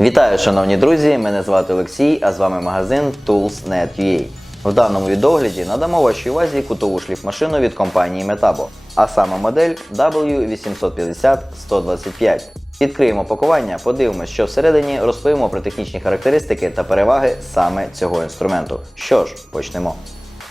Вітаю, шановні друзі! Мене звати Олексій, а з вами магазин Tools.net.ua. В даному відогляді надамо вашій увазі кутову шліфмашину від компанії Metabo, а саме модель W850-125. Відкриємо пакування, подивимося, що всередині, розповімо про технічні характеристики та переваги саме цього інструменту. Що ж, почнемо.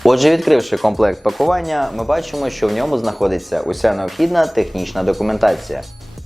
Отже, відкривши комплект пакування, ми бачимо, що в ньому знаходиться уся необхідна технічна документація: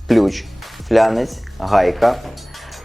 ключ, флянець, гайка,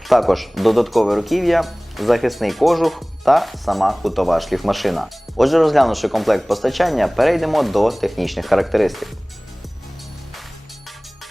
також додаткове руків'я, захисний кожух та сама кутова шліфмашина. Отже, розглянувши комплект постачання, перейдемо до технічних характеристик.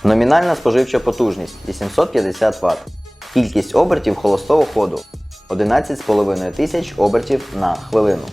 Номінальна споживча потужність 850 Вт. Кількість обертів холостого ходу 11,5 тисяч обертів на хвилину.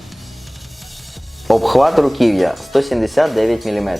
Обхват руків'я 179 мм.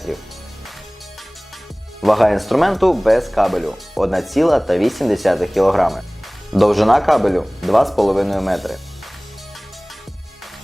Вага інструменту без кабелю 1,8 кг. Довжина кабелю 2,5 метри.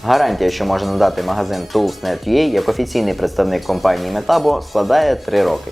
Гарантія, що може надати магазин Tools.net.ua як офіційний представник компанії Metabo, складає 3 роки.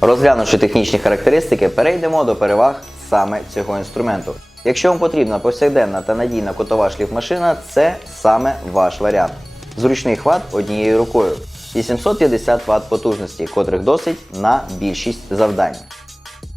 Розглянувши технічні характеристики, перейдемо до переваг саме цього інструменту. Якщо вам потрібна повсякденна та надійна кутова шліфмашина, це саме ваш варіант. Зручний хват однією рукою. 850 Вт потужності, котрих досить на більшість завдань.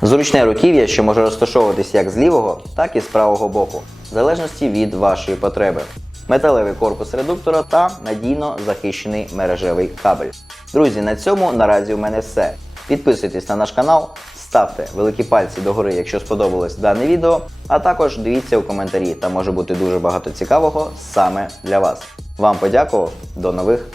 Зручне руків'я, що може розташовуватись як з лівого, так і з правого боку, в залежності від вашої потреби. Металевий корпус редуктора та надійно захищений мережевий кабель. Друзі, на цьому наразі у мене все. Підписуйтесь на наш канал, ставте великі пальці догори, якщо сподобалось дане відео, а також дивіться у коментарі, там може бути дуже багато цікавого саме для вас. Вам подякував, до нових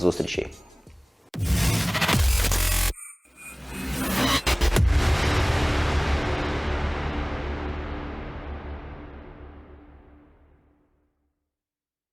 зустрічей!